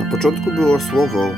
Na początku było Słowo,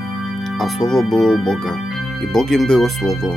a Słowo było u Boga, i Bogiem było Słowo.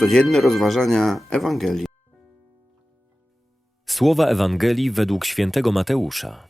Codzienne rozważania Ewangelii. Słowa Ewangelii według świętego Mateusza.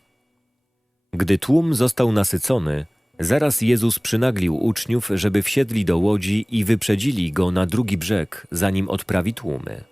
Gdy tłum został nasycony, zaraz Jezus przynaglił uczniów, żeby wsiedli do łodzi i wyprzedzili go na drugi brzeg, zanim odprawi tłumy.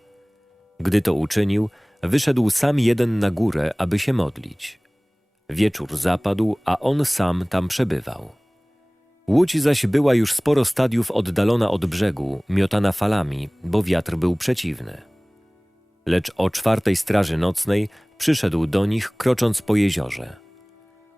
Gdy to uczynił, wyszedł sam jeden na górę, aby się modlić. Wieczór zapadł, a on sam tam przebywał. Łódź zaś była już sporo stadiów oddalona od brzegu, miotana falami, bo wiatr był przeciwny. Lecz o czwartej straży nocnej przyszedł do nich, krocząc po jeziorze.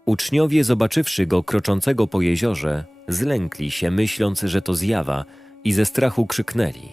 Uczniowie, zobaczywszy go kroczącego po jeziorze, zlękli się, myśląc, że to zjawa, i ze strachu krzyknęli.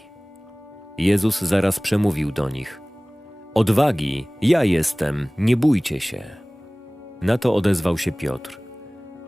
Jezus zaraz przemówił do nich: Odwagi, ja jestem, nie bójcie się. Na to odezwał się Piotr: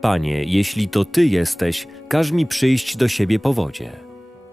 Panie, jeśli to ty jesteś, każ mi przyjść do siebie po wodzie.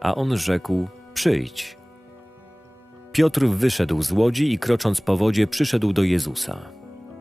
A on rzekł: Przyjdź. Piotr wyszedł z łodzi i krocząc po wodzie przyszedł do Jezusa.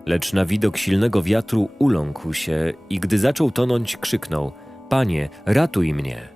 Lecz na widok silnego wiatru uląkł się i gdy zaczął tonąć, krzyknął: Panie, ratuj mnie!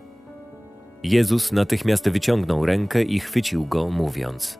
Jezus natychmiast wyciągnął rękę i chwycił go, mówiąc: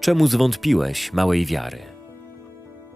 Czemu zwątpiłeś, małej wiary?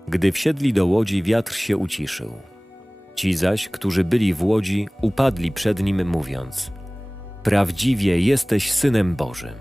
Gdy wsiedli do łodzi, wiatr się uciszył. Ci zaś, którzy byli w łodzi, upadli przed nim, mówiąc: Prawdziwie jesteś synem Bożym.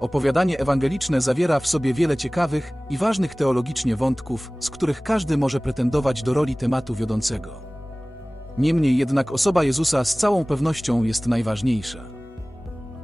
Opowiadanie ewangeliczne zawiera w sobie wiele ciekawych i ważnych teologicznie wątków, z których każdy może pretendować do roli tematu wiodącego. Niemniej jednak osoba Jezusa z całą pewnością jest najważniejsza.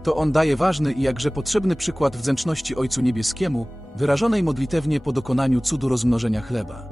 To On daje ważny i jakże potrzebny przykład wdzięczności Ojcu Niebieskiemu, wyrażonej modlitewnie po dokonaniu cudu rozmnożenia chleba.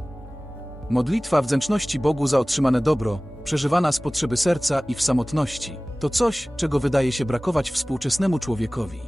Modlitwa wdzięczności Bogu za otrzymane dobro, przeżywana z potrzeby serca i w samotności, to coś, czego wydaje się brakować współczesnemu człowiekowi.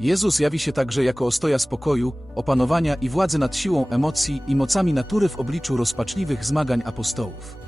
Jezus jawi się także jako ostoja spokoju, opanowania i władzy nad siłą emocji i mocami natury w obliczu rozpaczliwych zmagań apostołów.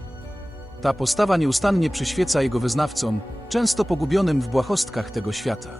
Ta postawa nieustannie przyświeca jego wyznawcom, często pogubionym w błahostkach tego świata.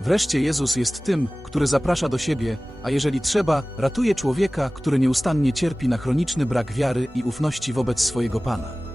Wreszcie Jezus jest tym, który zaprasza do siebie, a jeżeli trzeba, ratuje człowieka, który nieustannie cierpi na chroniczny brak wiary i ufności wobec swojego Pana.